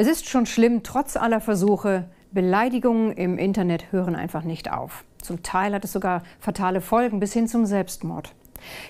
Es ist schon schlimm, trotz aller Versuche. Beleidigungen im Internet hören einfach nicht auf. Zum Teil hat es sogar fatale Folgen bis hin zum Selbstmord.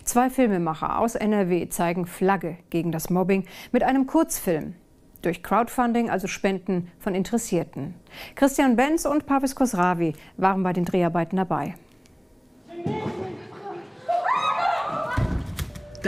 Zwei Filmemacher aus NRW zeigen Flagge gegen das Mobbing mit einem Kurzfilm. Durch Crowdfunding, also Spenden von Interessierten. Christian Benz und Pavis Kosravi waren bei den Dreharbeiten dabei.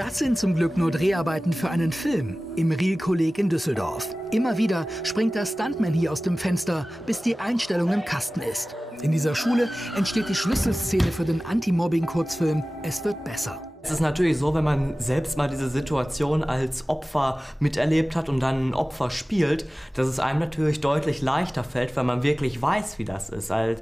Das sind zum Glück nur Dreharbeiten für einen Film im Riel-Kolleg in Düsseldorf. Immer wieder springt der Stuntman hier aus dem Fenster, bis die Einstellung im Kasten ist. In dieser Schule entsteht die Schlüsselszene für den Anti-Mobbing-Kurzfilm Es wird besser. Es ist natürlich so, wenn man selbst mal diese Situation als Opfer miterlebt hat und dann ein Opfer spielt, dass es einem natürlich deutlich leichter fällt, weil man wirklich weiß, wie das ist. Als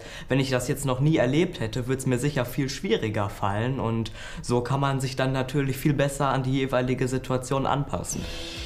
wenn ich das jetzt noch nie erlebt hätte, würde es mir sicher viel schwieriger fallen und so kann man sich dann natürlich viel besser an die jeweilige Situation anpassen.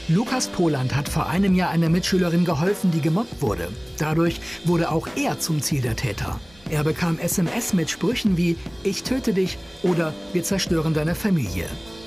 Lukas Poland hat vor einem Jahr einer Mitschülerin geholfen, die gemobbt wurde. Dadurch wurde auch er zum Ziel der Täter. Er bekam SMS mit Sprüchen wie Ich töte dich oder Wir zerstören deine Familie.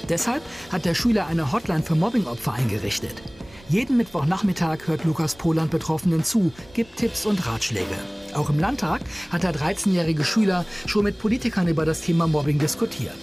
Deshalb hat der Schüler eine Hotline für Mobbingopfer eingerichtet. Jeden Mittwochnachmittag hört Lukas Poland Betroffenen zu, gibt Tipps und Ratschläge. Auch im Landtag hat der 13-jährige Schüler schon mit Politikern über das Thema Mobbing diskutiert.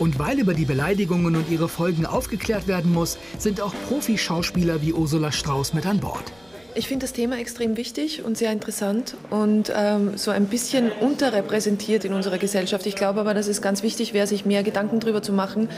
Und weil über die Beleidigungen und ihre Folgen aufgeklärt werden muss, sind auch Profi-Schauspieler wie Ursula Strauß mit an Bord. Ich finde das Thema extrem wichtig und sehr interessant und ähm, so ein bisschen unterrepräsentiert in unserer Gesellschaft. Ich glaube aber, dass es ganz wichtig wäre, sich mehr Gedanken darüber zu machen,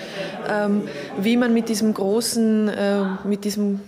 ähm, wie man mit diesem großen, äh, mit diesem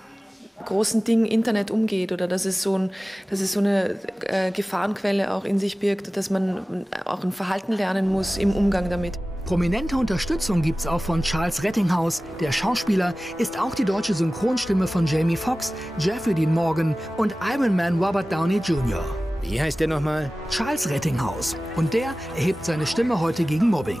großen Ding Internet umgeht oder dass es so, ein, dass es so eine äh, Gefahrenquelle auch in sich birgt, dass man auch ein Verhalten lernen muss im Umgang damit. Prominente Unterstützung gibt es auch von Charles Rettinghaus. Der Schauspieler ist auch die deutsche Synchronstimme von Jamie Foxx, Jeffrey Dean Morgan und Iron Man Robert Downey Jr. Wie heißt der nochmal? Charles Rettinghaus. Und der erhebt seine Stimme heute gegen Mobbing.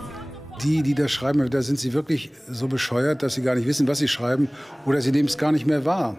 Die, die das schreiben, da sind sie wirklich so bescheuert, dass sie gar nicht wissen, was sie schreiben oder sie nehmen es gar nicht mehr wahr.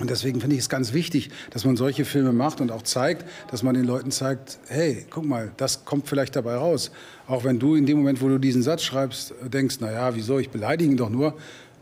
Und deswegen finde ich es ganz wichtig, dass man solche Filme macht und auch zeigt, dass man den Leuten zeigt, hey, guck mal, das kommt vielleicht dabei raus. Auch wenn du in dem Moment, wo du diesen Satz schreibst, denkst, na ja, wieso, ich beleidige ihn doch nur.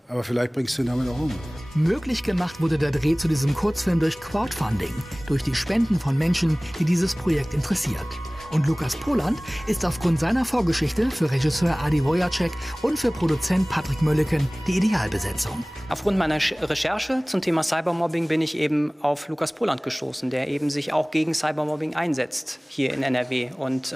Aber vielleicht bringst du ihn damit auch um. Möglich gemacht wurde der Dreh zu diesem Kurzfilm durch Crowdfunding, durch die Spenden von Menschen, die dieses Projekt interessiert. Und Lukas Poland ist aufgrund seiner Vorgeschichte für Regisseur Adi Wojacek und für Produzent Patrick Mölleken die Idealbesetzung. Aufgrund meiner Recherche zum Thema Cybermobbing bin ich eben auf Lukas Poland gestoßen, der eben sich auch gegen Cybermobbing einsetzt hier in NRW. Und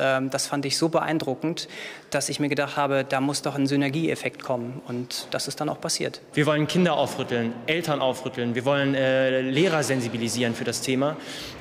ähm, das fand ich so beeindruckend, dass ich mir gedacht habe, da muss doch ein Synergieeffekt kommen. Und das ist dann auch passiert. Wir wollen Kinder aufrütteln, Eltern aufrütteln, wir wollen äh, Lehrer sensibilisieren für das Thema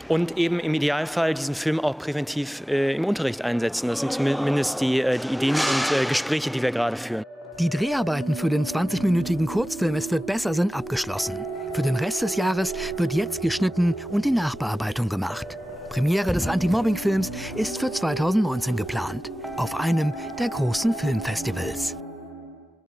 und eben im Idealfall diesen Film auch präventiv äh, im Unterricht einsetzen. Das sind zumindest die, äh, die Ideen und äh, Gespräche, die wir gerade führen. Die Dreharbeiten für den 20-minütigen Kurzfilm Es wird besser sind abgeschlossen. Für den Rest des Jahres wird jetzt geschnitten und die Nachbearbeitung gemacht. Premiere des Anti-Mobbing-Films ist für 2019 geplant, auf einem der großen Filmfestivals.